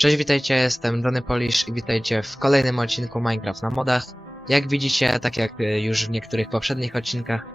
Cześć, witajcie, jestem Johnny Polish i witajcie w kolejnym odcinku Minecraft na modach. Jak widzicie, tak jak y, już w niektórych poprzednich odcinkach,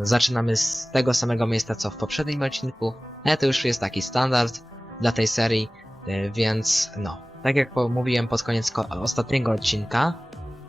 zaczynamy z tego samego miejsca co w poprzednim odcinku, ale to już jest taki standard dla tej serii, y, więc no, tak jak mówiłem pod koniec ko- ostatniego odcinka,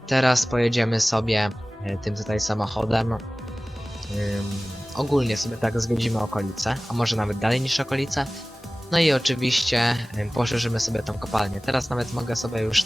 teraz pojedziemy sobie y, tym tutaj samochodem. Ogólnie sobie tak zwiedzimy okolice, a może nawet dalej niż okolice. No i oczywiście ym, poszerzymy sobie tą kopalnię. Teraz nawet mogę sobie już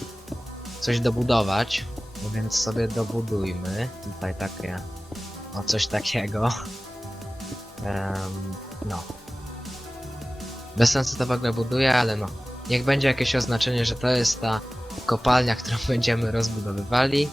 coś dobudować, no więc sobie dobudujmy. Tutaj takie, o coś takiego. Em, no. Bez sensu to w ogóle buduję, ale no. Niech będzie jakieś oznaczenie, że to jest ta kopalnia, którą będziemy rozbudowywali.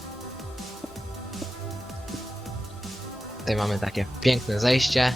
Tutaj mamy takie piękne zejście.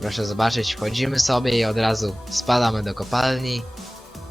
Proszę zobaczyć, wchodzimy sobie i od razu spadamy do kopalni.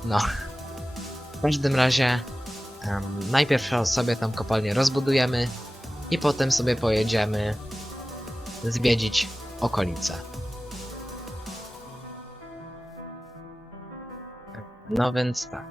No. W każdym razie em, najpierw sobie tą kopalnię rozbudujemy i potem sobie pojedziemy zwiedzić okolice. No więc tak.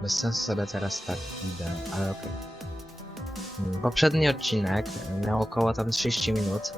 Bez sensu sobie teraz tak idę, ale okej. Mm, Poprzedni odcinek miał około tam 30 minut.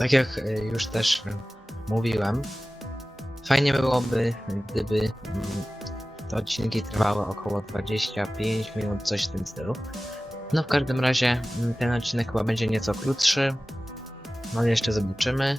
Tak jak y, już też mówiłem, fajnie byłoby, gdyby mm, te odcinki trwały około 25 minut, coś w tym stylu. No w każdym razie mm, ten odcinek chyba będzie nieco krótszy, no jeszcze zobaczymy.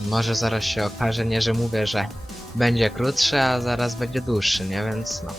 Może zaraz się okaże, nie że mówię, że będzie krótszy, a zaraz będzie dłuższy, nie? Więc no.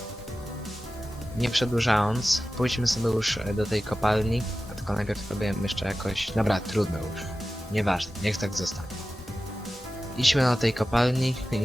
Nie przedłużając, pójdźmy sobie już e, do tej kopalni, a tylko najpierw robię jeszcze jakoś... Dobra, trudno już. Nieważne, niech tak zostanie. Idźmy do tej kopalni i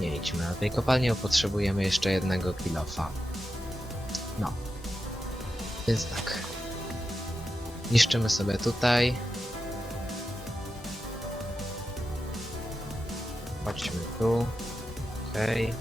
nie idźmy na tej kopalni, bo potrzebujemy jeszcze jednego kilofa. No. Więc tak. Niszczymy sobie tutaj. Chodźmy tu. Okej.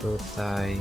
Tutaj.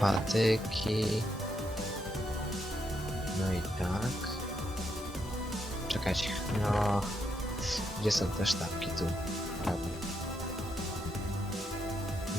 Patyki. No i tak. Czekajcie. No. Gdzie są te sztabki? Tu. Prawo.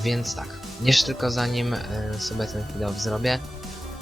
Więc tak. Jeszcze tylko zanim e, sobie ten video zrobię,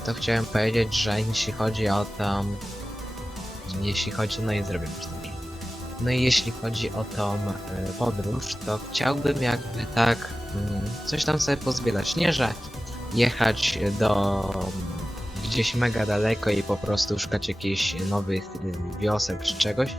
to chciałem powiedzieć, że jeśli chodzi o tam... Jeśli chodzi... No i zrobię już ten. No i jeśli chodzi o tą e, podróż, to chciałbym jakby tak mm, coś tam sobie pozbierać. Nie, że jechać do gdzieś mega daleko i po prostu szukać jakichś nowych y, wiosek czy czegoś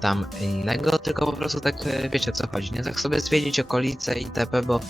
tam innego, tylko po prostu tak e, wiecie co chodzi, nie? Tak sobie zwiedzić okolice itp., bo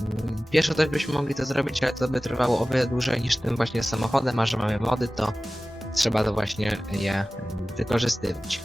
mm, pierwszo też byśmy mogli to zrobić, ale to by trwało o wiele dłużej niż tym właśnie samochodem, a że mamy mody, to trzeba to właśnie je mm, wykorzystywać.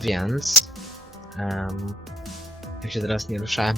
Więc em, jak się teraz nie ruszałem,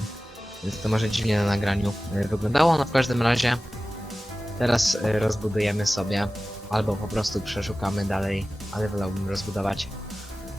więc to może dziwnie na nagraniu e, wyglądało, no w każdym razie teraz e, rozbudujemy sobie albo po prostu przeszukamy dalej, ale wolałbym rozbudować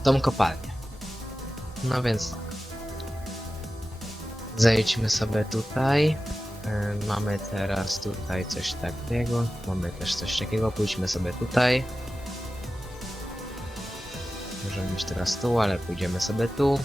tą kopalnię. No więc tak. Zejdźmy sobie tutaj. E, Mamy teraz tutaj coś takiego. Mamy też coś takiego. Pójdźmy sobie tutaj. Możemy być teraz tu, ale pójdziemy sobie tu.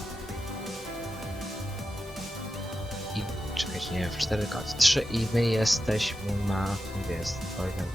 Czekajcie, nie, w 4 kod 3 i my jesteśmy na... Gdzie jest poziom?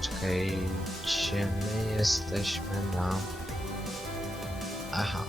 Czekajcie, my jesteśmy na... Aha.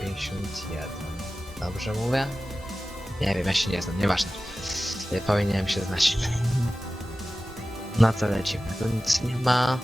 51. Dobrze mówię? Nie wiem, ja się nie znam, nieważne. Powinienem się znać. Na co lecimy? Tu nic nie ma.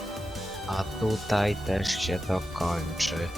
A tutaj też się to kończy.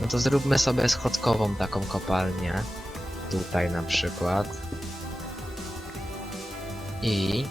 No to zróbmy sobie schodkową taką kopalnię. Tutaj na przykład. I...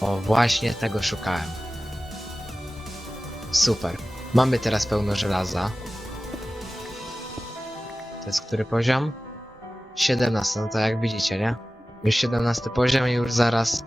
O, właśnie tego szukałem. Super. Mamy teraz pełno żelaza. To jest który poziom? 17, no to jak widzicie, nie? Już 17 poziom i już zaraz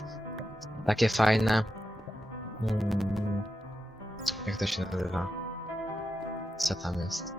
takie fajne. Mm, jak to się nazywa? Co tam jest?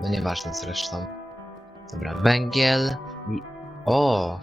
No nieważne zresztą. Dobra, węgiel i... O!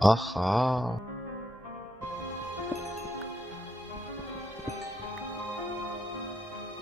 Oho!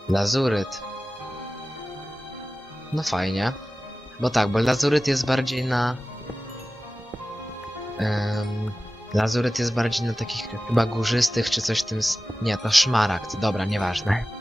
Lazuryt. No fajnie. Bo tak, bo lazuryt jest bardziej na... Um, lazuryt jest bardziej na takich chyba górzystych, czy coś w tym... Nie, to szmaragd. Dobra, nieważne.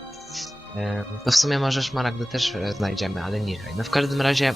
To w sumie może szmaragdy też e, znajdziemy, ale niżej. No w każdym razie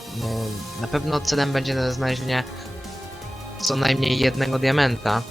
na pewno celem będzie znalezienie co najmniej jednego diamenta.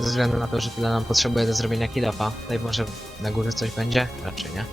Ze względu na to, że tyle nam potrzebuje do zrobienia kilofa. Tutaj może na górze coś będzie? Raczej nie.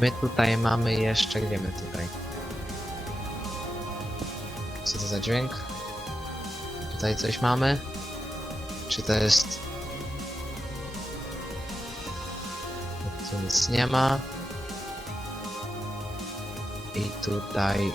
My tutaj mamy jeszcze... Gdzie my tutaj? Co to za dźwięk? Tutaj coś mamy? Czy to jest... Tu nic nie ma. I tutaj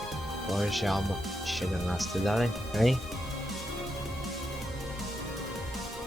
poziom 17 dalej, okej.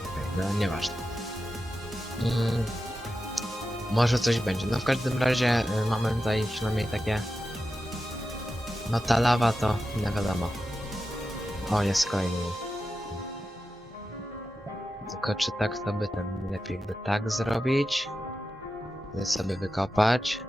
Okej, no nieważne. Mm, może coś będzie. No w każdym razie y, mamy tutaj przynajmniej takie... No ta lawa to nie wiadomo. O, jest kolejny. Tylko czy tak to by ten lepiej by tak zrobić? Sobie wykopać.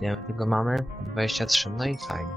Nie wiem, tego mamy. 23, no i fajnie.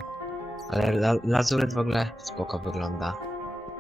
Ale la lazuryt w ogóle spoko wygląda.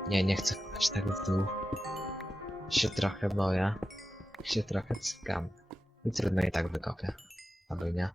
Nie, nie chcę kopać tego w dół. Się trochę boję. Się trochę cykam. I trudno i tak wykopię. Albo nie.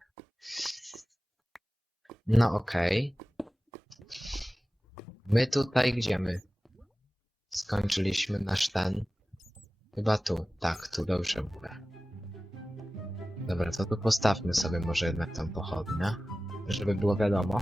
No okej. My tutaj gdzie my? Skończyliśmy nasz ten. Chyba tu. Tak, tu dobrze mówię. Dobra, to tu postawmy sobie może jednak tą pochodnię, żeby było wiadomo.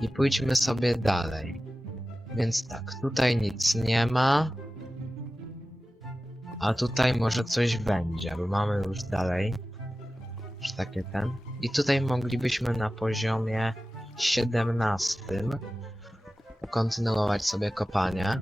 I pójdźmy sobie dalej. Więc tak, tutaj nic nie ma. A tutaj może coś będzie, bo mamy już dalej. Już takie ten. I tutaj moglibyśmy na poziomie 17 kontynuować sobie kopanie.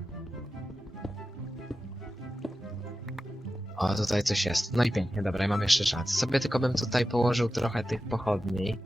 O, tutaj coś jest. No i pięknie, dobra, ja mam jeszcze czas. Sobie tylko bym tutaj położył trochę tych pochodni.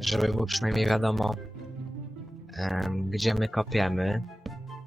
Żeby było przynajmniej wiadomo, gdzie my kopiemy.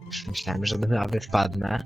Już myślałem, że nawet wpadnę.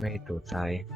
No i tutaj.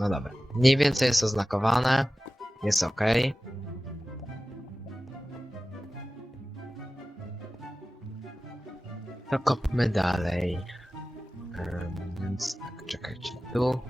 No dobra. Mniej więcej jest oznakowane. Jest ok. To kopmy dalej. Więc tak, czekajcie tu.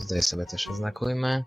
Tutaj sobie też oznakujmy.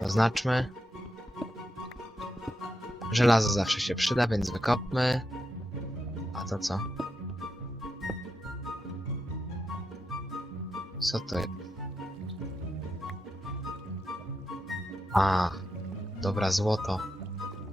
Oznaczmy. Żelazo zawsze się przyda, więc wykopmy. A to co? Co to jest? A, dobra, złoto.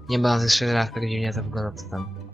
Nie ma na tych szyderach tak dziwnie to wygląda co tam.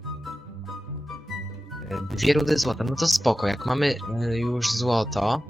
Dwie rudy złota, no to spoko, jak mamy e, już złoto.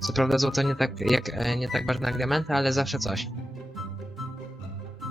Co prawda złoto nie tak, jak, e, nie tak ważne jak diamenty, ale zawsze coś.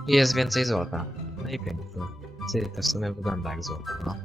Jest więcej złota. No i pięknie. Ty, to w sumie wygląda jak złoto, no.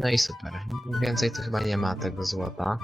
No i super. Więcej tu chyba nie ma tego złota.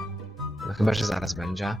No chyba, że zaraz będzie.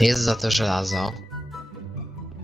Jest za to żelazo.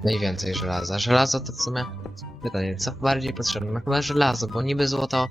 Najwięcej żelaza. Żelazo to w sumie... Pytanie, co bardziej potrzebne? No chyba żelazo, bo niby złoto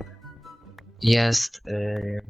jest, yy,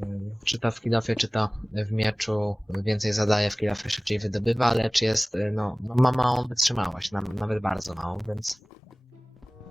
czy to w kilofie, czy to w mieczu więcej zadaje, w kilofie szybciej wydobywa, ale czy jest, yy, no, ma małą wytrzymałość, nam, nawet bardzo małą, więc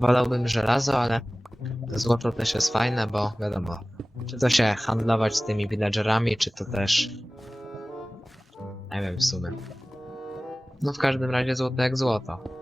wolałbym żelazo, ale złoto też jest fajne, bo wiadomo, czy to się handlować z tymi villagerami, czy to też, nie wiem w sumie. No w każdym razie złoto jak złoto.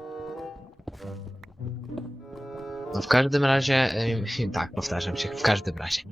No w każdym razie, tak, powtarzam się, w każdym razie.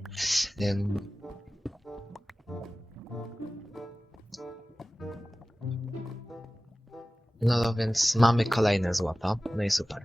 No to więc mamy kolejne złoto, no i super.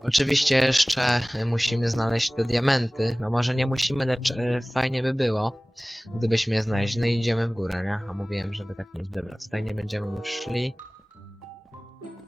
Oczywiście jeszcze musimy znaleźć te diamenty, no może nie musimy, lecz y, fajnie by było, gdybyśmy je znaleźli. No idziemy w górę, nie? A mówiłem, żeby tak mieć. Dobra, tutaj nie będziemy już szli.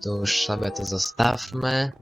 Tu już sobie to zostawmy.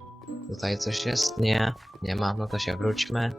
Tutaj coś jest? Nie, nie ma, no to się wróćmy.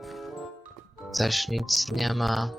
Też nic nie ma.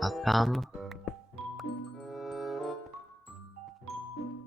A tam?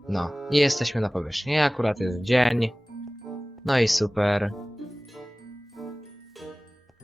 No, i jesteśmy na powierzchni. Akurat jest dzień. No i super.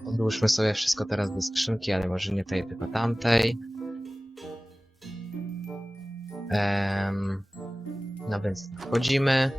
Odłóżmy sobie wszystko teraz do skrzynki, ale może nie tej, tylko tamtej. Em, no więc wchodzimy.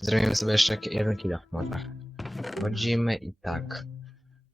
Zrobimy sobie jeszcze jeden kilo może. Wchodzimy i tak.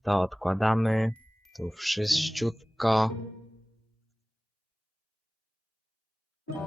To odkładamy. Tu wszyściutko.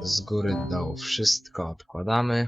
Z góry do dołu wszystko odkładamy.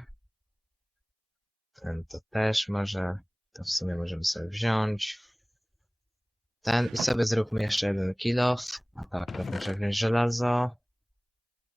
Ten to też może. To w sumie możemy sobie wziąć. Ten i sobie zróbmy jeszcze jeden kill A tak, to muszę wziąć żelazo.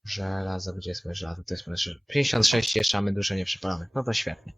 Żelazo, gdzie jest moje żelazo? To jest moje żelazo. 56 jeszcze mamy dużo nie przypalamy. No to świetnie.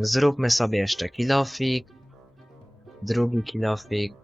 Zróbmy sobie jeszcze kilofik. Drugi kilofik.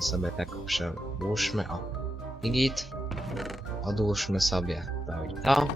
Sobie tak przełóżmy. O. I git. Odłóżmy sobie to i to.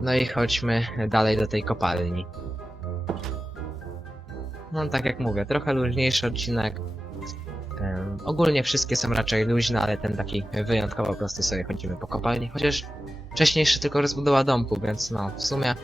No i chodźmy dalej do tej kopalni. No tak jak mówię, trochę luźniejszy odcinek. Ogólnie wszystkie są raczej luźne, ale ten taki wyjątkowo po prostu sobie chodzimy po kopalni. Chociaż wcześniejszy tylko rozbudowa domku, więc no w sumie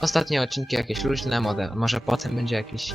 ostatnie odcinki jakieś luźne, może, może potem będzie jakiś,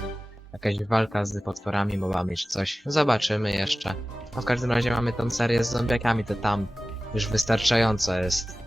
jakaś walka z potworami, mobami czy coś. Zobaczymy jeszcze. No w każdym razie mamy tą serię z zombiakami, to tam już wystarczająco jest.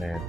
e,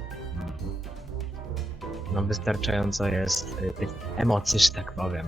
No wystarczająco jest e, tych emocji, że tak powiem.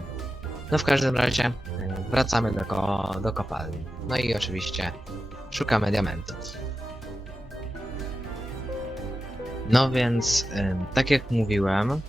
No w każdym razie wracamy do, ko do kopalni. No i oczywiście szukamy diamentów. No więc, tak jak mówiłem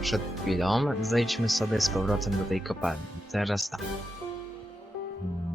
przed chwilą, zejdźmy sobie z powrotem do tej kopalni. Teraz tak.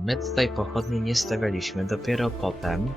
My tutaj pochodni nie stawialiśmy, dopiero potem.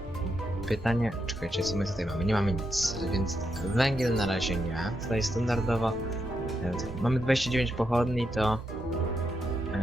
Pytanie, czekajcie, co my tutaj mamy? Nie mamy nic, więc węgiel na razie nie. Tutaj standardowo e, mamy 29 pochodni, to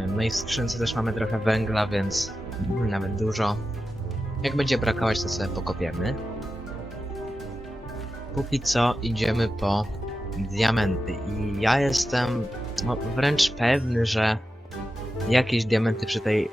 no i w skrzynce też mamy trochę węgla, więc nawet dużo. Jak będzie brakować, to sobie pokopiemy. Póki co idziemy po diamenty i ja jestem no, wręcz pewny, że jakieś diamenty przy tej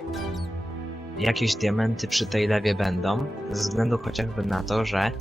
jakieś diamenty przy tej lewie będą, ze względu chociażby na to, że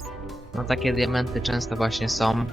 no takie diamenty często właśnie są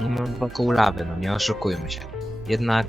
no, wokół lawy, no nie oszukujmy się. Jednak,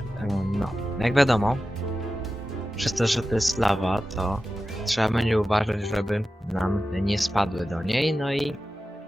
no, jak wiadomo, przez to, że to jest lawa, to trzeba będzie uważać, żeby nam nie spadły do niej, no i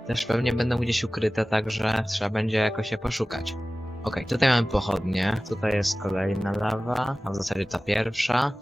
też pewnie będą gdzieś ukryte, także trzeba będzie jakoś je poszukać. Okej, tutaj mamy pochodnie, tutaj jest kolejna lawa, a w zasadzie ta pierwsza.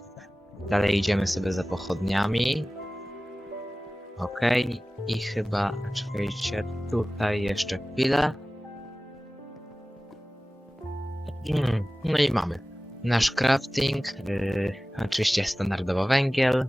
Dalej idziemy sobie za pochodniami. Okej, i chyba, czekajcie, tutaj jeszcze chwilę. Mm, No i mamy. Nasz crafting, yy, oczywiście standardowo węgiel.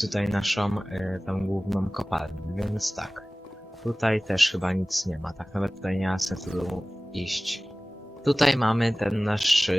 Tutaj naszą, yy, tą główną kopalnię, więc tak. Tutaj też chyba nic nie ma, tak nawet tutaj nie ma sensu iść. Tutaj mamy ten nasz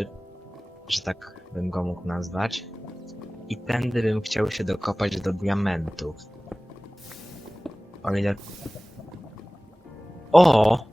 że tak bym go mógł nazwać. I tędy bym chciał się dokopać do diamentów. O ile... O!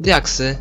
Diaksy!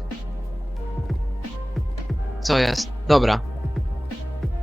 Co jest? Dobra.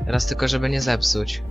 Teraz tylko, żeby nie zepsuć.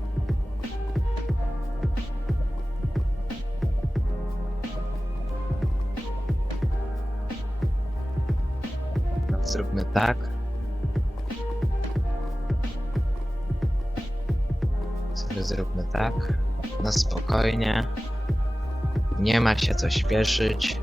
No, Zróbmy tak. Zróbmy tak. Na spokojnie. Nie ma się co śpieszyć.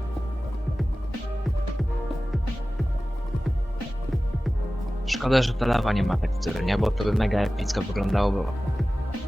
Szkoda, że ta lawa nie ma tekstury, nie? Bo to by mega epicko wyglądało, bo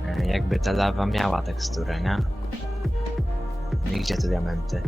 e, jakby ta lawa miała teksturę, nie? No i gdzie te diamenty?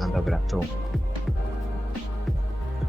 No dobra, tu.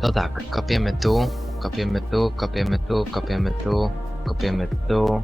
To tak, kopiemy tu, kopiemy tu, kopiemy tu, kopiemy tu, kopiemy tu.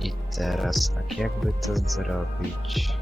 I teraz tak, jakby to zrobić?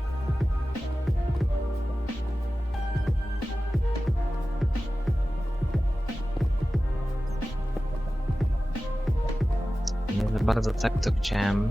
Za bardzo tak to chciałem,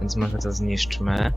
więc może to zniszczmy.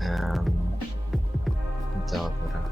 Em, dobra.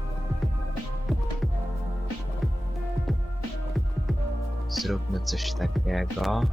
Zróbmy coś takiego.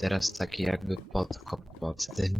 Teraz taki jakby podkop pod tym.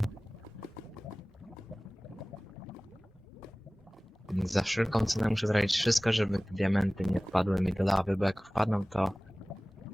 Za wszelką cenę muszę zrobić wszystko, żeby diamenty nie wpadły mi do lawy, bo jak wpadną, to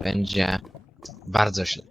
będzie bardzo źle.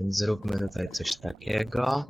Więc zróbmy tutaj coś takiego.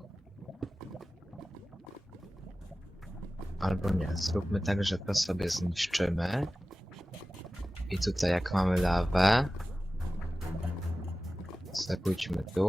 Albo nie, zróbmy tak, że to sobie zniszczymy. I tutaj jak mamy lawę, pójdźmy tu.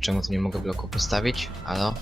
Czemu tu nie mogę bloku postawić? Halo?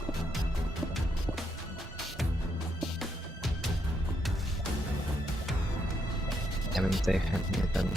Tutaj chętnie ten...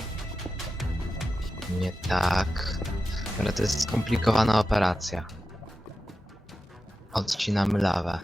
Nie tak. Ale to jest skomplikowana operacja. Odcinamy lawę.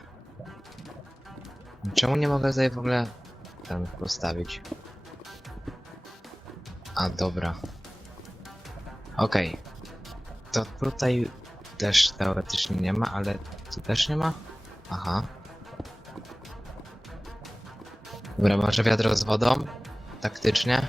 Czemu nie mogę tutaj w ogóle ten postawić? A dobra. Okej. To tutaj też teoretycznie nie ma, ale tu też nie ma? Aha. Dobra, może wiadro z wodą? Taktycznie?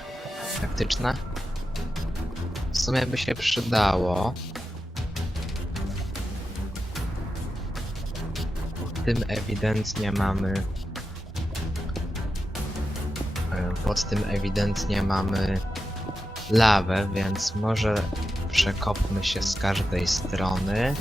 Taktyczne? W sumie by się przydało. W tym ewidentnie mamy... e, Pod tym ewidentnie mamy lawę, więc może przekopmy się z każdej strony.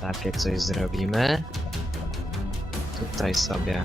Takie coś zrobimy. Tutaj sobie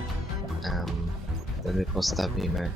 wtedy postawimy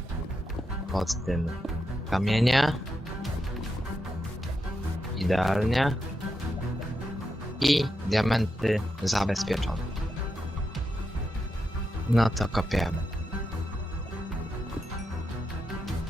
pod tym kamienie. Idealnie. I diamenty zabezpieczone. No to kopiemy.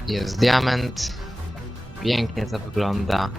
Jest diament. Pięknie to wygląda.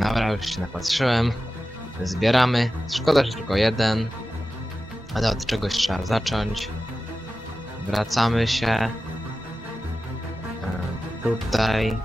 Dobra, już się napatrzyłem. Zbieramy. Szkoda, że tylko jeden. Ale od czegoś trzeba zacząć. Wracamy się. E, tutaj.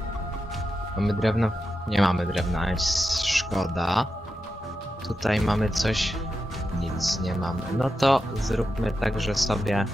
Mamy drewno? Nie mamy drewna, ale szkoda. Tutaj mamy coś. Nic nie mamy. No to zróbmy tak, że sobie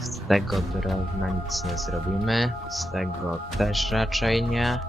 z tego drewna nic nie zrobimy. Z tego też raczej nie.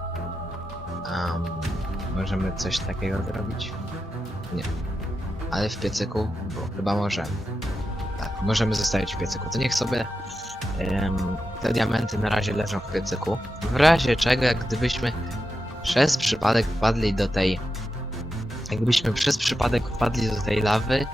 Um, możemy coś takiego zrobić? Nie. Ale w piecyku? Chyba możemy. Tak, możemy zostawić w piecyku. To niech sobie em, te diamenty na razie leżą w piecyku. W razie czego, jak gdybyśmy przez przypadek wpadli do tej... Jakbyśmy przez przypadek wpadli do tej lawy,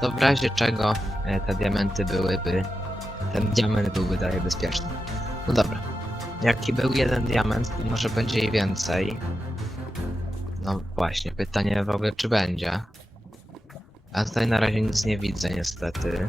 to w razie czego e, te diamenty byłyby... Ten diament byłby dalej bezpieczny. No dobra. Jaki był jeden diament, to może będzie i więcej. No właśnie, pytanie w ogóle czy będzie. A tutaj na razie nic nie widzę niestety.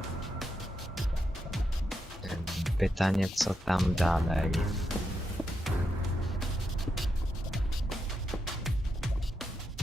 Pytanie co tam dalej.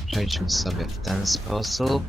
Przejdźmy sobie w ten sposób.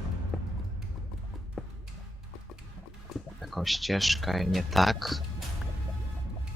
Taką ścieżkę nie tak.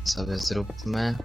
Sobie zróbmy.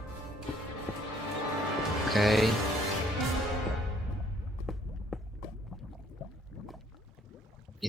Okej. I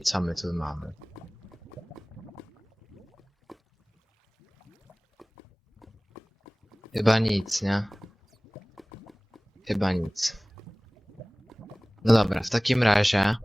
co my tu mamy? Chyba nic, nie? Chyba nic. No dobra, w takim razie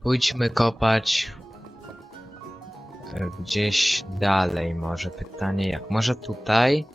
pójdźmy kopać e, gdzieś dalej może pytanie jak może tutaj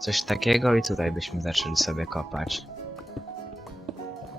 coś takiego i tutaj byśmy zaczęli sobie kopać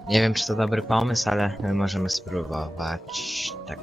nie wiem czy to dobry pomysł, ale my możemy spróbować tak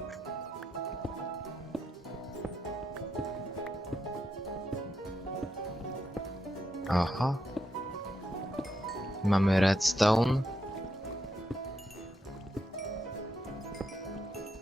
Aha. Mamy redstone.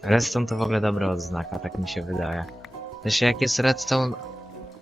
Redstone to w ogóle dobra odznaka, tak mi się wydaje. W sensie jak jest redstone,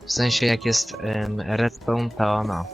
w sensie jak jest ym, redstone to no.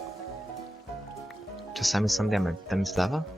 Czasami są diamenty. Tam jest lawa?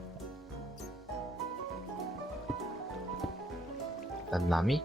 Nami?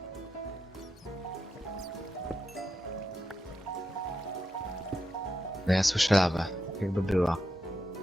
No ja słyszę lawę, jakby była.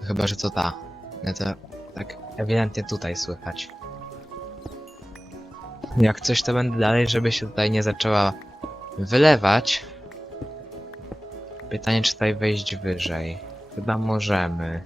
Chyba, że to ta. No to tak ewidentnie tutaj słychać. Jak coś to będę dalej, żeby się tutaj nie zaczęła wylewać. Pytanie, czy tutaj wejść wyżej. Chyba możemy.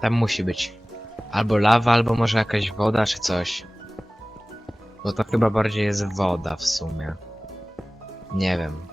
Tam musi być albo lawa, albo może jakaś woda, czy coś. Bo to chyba bardziej jest woda w sumie. Nie wiem.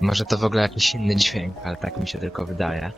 Może to w ogóle jakiś inny dźwięk, ale tak mi się tylko wydaje.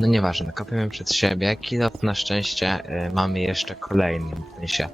No nieważne, kopiemy przed siebie. Kilof na szczęście y, mamy jeszcze kolejny, ten się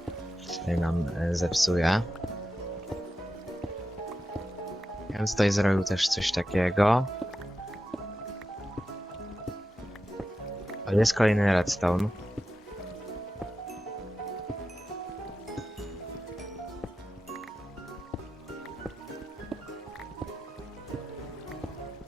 y, nam y, zepsuje. Ja bym tutaj zrobił też coś takiego. Jest kolejny redstone.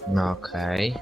No okej.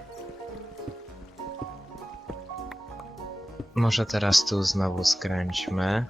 Może teraz tu znowu skręćmy.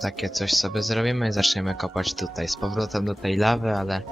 Takie coś sobie zrobimy i zaczniemy kopać tutaj. Z powrotem do tej lawy, ale...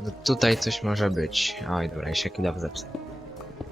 No tutaj coś może być. Oj, dobra, się kilow zepsuł.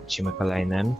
Lecimy kolejnym.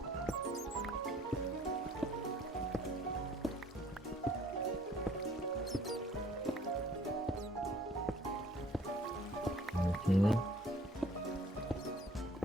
Mhm.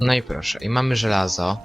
No i proszę, i mamy żelazo.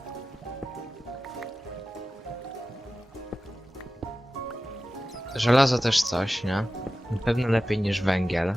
Żelazo też coś, nie? Na pewno lepiej niż węgiel.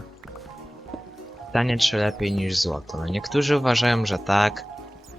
Pytanie, czy lepiej niż złoto. No niektórzy uważają, że tak.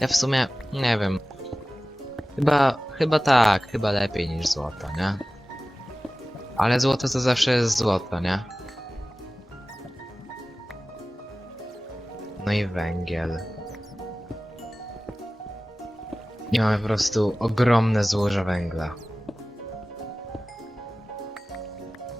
Ja w sumie nie wiem. Chyba, chyba tak, chyba lepiej niż złoto, nie? Ale złoto to zawsze jest złoto, nie? No i węgiel. I mamy po prostu ogromne złoże węgla.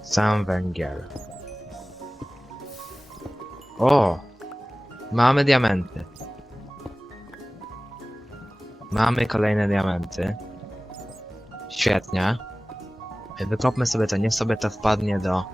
Sam węgiel. O! Mamy diamenty. Mamy kolejne diamenty. Świetnie. Wykopmy sobie to, niech sobie to wpadnie do,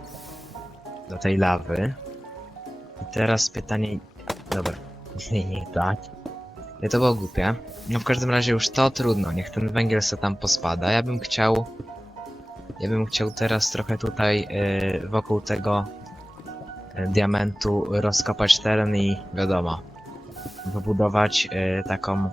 do tej lawy. I teraz pytanie... Dobra. Nie tak. Nie, to było głupie. No w każdym razie już to trudno, niech ten węgiel se tam pospada. Ja bym chciał... Ja bym chciał teraz trochę tutaj yy, wokół tego yy, diamentu rozkopać teren i wiadomo, wybudować yy, taką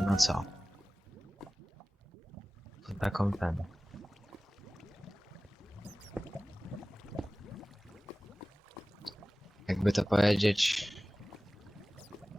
no co? Taką ten. Jakby to powiedzieć.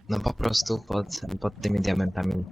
No po prostu pod, pod tymi diamentami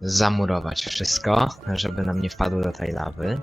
zamurować wszystko, żeby nam nie wpadło do tej lawy.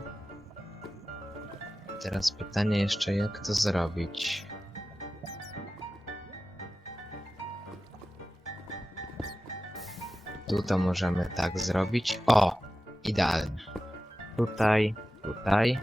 Teraz pytanie jeszcze jak to zrobić. Tu to możemy tak zrobić. O! Idealnie. Tutaj, tutaj.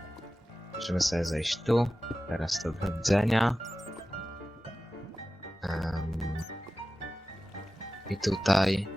Możemy sobie zejść tu. Teraz to do widzenia. Em, I tutaj.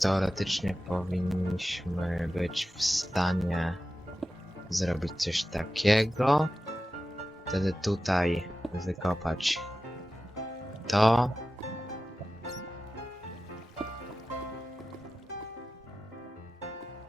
Teoretycznie powinniśmy być w stanie zrobić coś takiego. Wtedy tutaj wykopać to.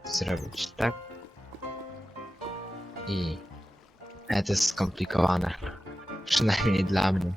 Zrobić tak. I... E, to jest skomplikowane. Przynajmniej dla mnie.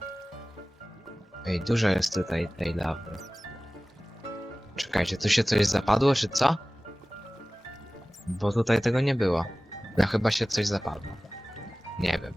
Ej, dużo jest tutaj tej lawy. Czekajcie, tu się coś zapadło, czy co? Bo tutaj tego nie było. No chyba się coś zapadło. Nie wiem.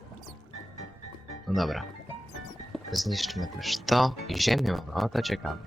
No dobra. Zniszczymy też to i ziemię. O, to ciekawe.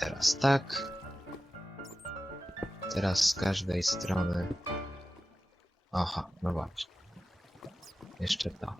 Teraz tak. Teraz z każdej strony. Aha, no właśnie. Jeszcze to.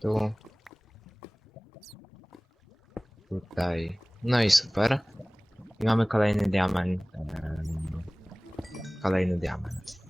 Tu. Tutaj. No i super. I mamy kolejny diament. Kolejny diament.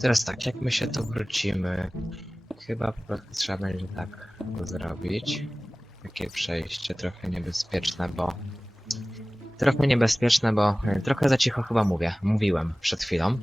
Teraz tak, jak my się tu wrócimy? Chyba trzeba będzie tak zrobić. Takie przejście trochę niebezpieczne, bo... Trochę niebezpieczne, bo e, trochę za cicho chyba mówię. Mówiłem przed chwilą.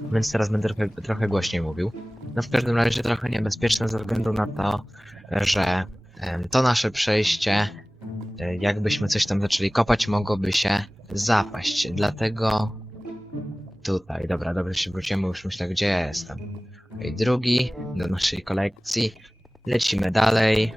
Więc teraz będę trochę, trochę głośniej mówił. No w każdym razie trochę niebezpieczne ze względu na to, że em, to nasze przejście, e, jakbyśmy coś tam zaczęli kopać, mogłoby się zapaść. Dlatego tutaj. Dobra, dobrze się wróciłem, już myślę, gdzie ja jestem. I drugi do naszej kolekcji. Lecimy dalej.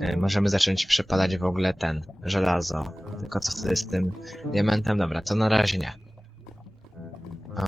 E, Możemy zacząć przepalać w ogóle ten, żelazo. Tylko co wtedy z tym diamentem? Dobra, to na razie nie.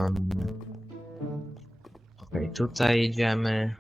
Um, tutaj idziemy.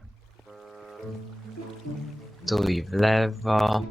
Tu i w lewo.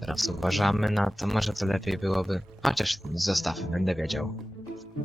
Teraz uważamy na to, może to lepiej byłoby. Chociaż zostaw, będę wiedział.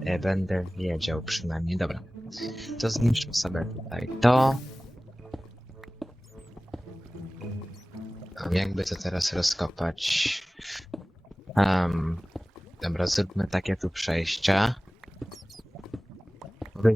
E, będę wiedział przynajmniej, dobra. To zniszczmy sobie tutaj to. Um, jakby to teraz rozkopać? Um, dobra, zróbmy takie tu przejścia.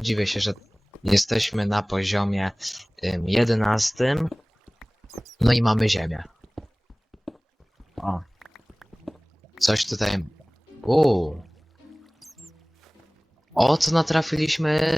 Dziwię się, że jesteśmy na poziomie ym, 11. No i mamy ziemię. O. Coś tutaj. Uuu. O, co natrafiliśmy?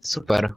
Super.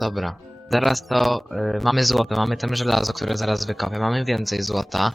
Dobra. Teraz to y, mamy złoto, mamy tam żelazo, które zaraz wykopię. Mamy więcej złota.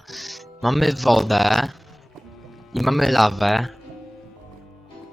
Mamy wodę. I mamy lawę.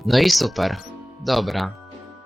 No i super. Dobra.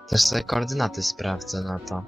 Też sobie koordynaty sprawdzę na to.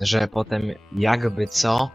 Że potem jakby co,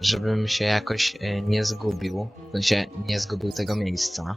żebym się jakoś y, nie zgubił. W sensie nie zgubił tego miejsca.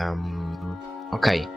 Um, Okej.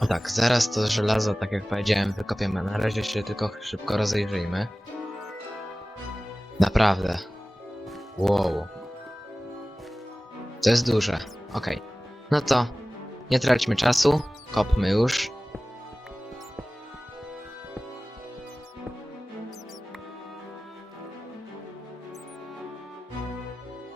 O tak, zaraz to żelazo, tak jak powiedziałem, wykopiemy. Na razie się tylko szybko rozejrzyjmy. Naprawdę. Wow. To jest duże. Okej. No to nie traćmy czasu. Kopmy już.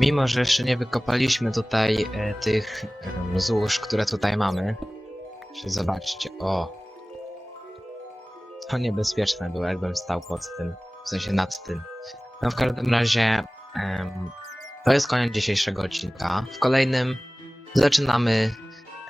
Mimo, że jeszcze nie wykopaliśmy tutaj e, tych em, złóż, które tutaj mamy. Zobaczcie, o. To niebezpieczne było, jakbym stał pod tym, w sensie nad tym. No w każdym razie, em, to jest koniec dzisiejszego odcinka. W kolejnym zaczynamy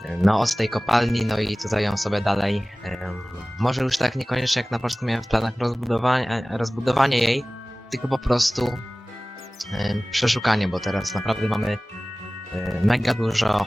e, no od tej kopalni, no i tutaj ją sobie dalej, em, może już tak niekoniecznie jak na początku miałem w planach rozbudowania, rozbudowanie jej, tylko po prostu przeszukanie, bo teraz naprawdę mamy e, mega dużo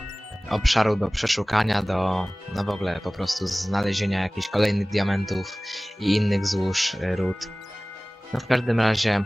obszaru do przeszukania, do no w ogóle po prostu znalezienia jakichś kolejnych diamentów i innych złóż e, ród. No w każdym razie,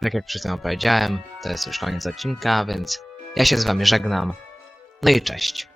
tak jak przed chwilą powiedziałem, to jest już koniec odcinka, więc ja się z wami żegnam. No i cześć.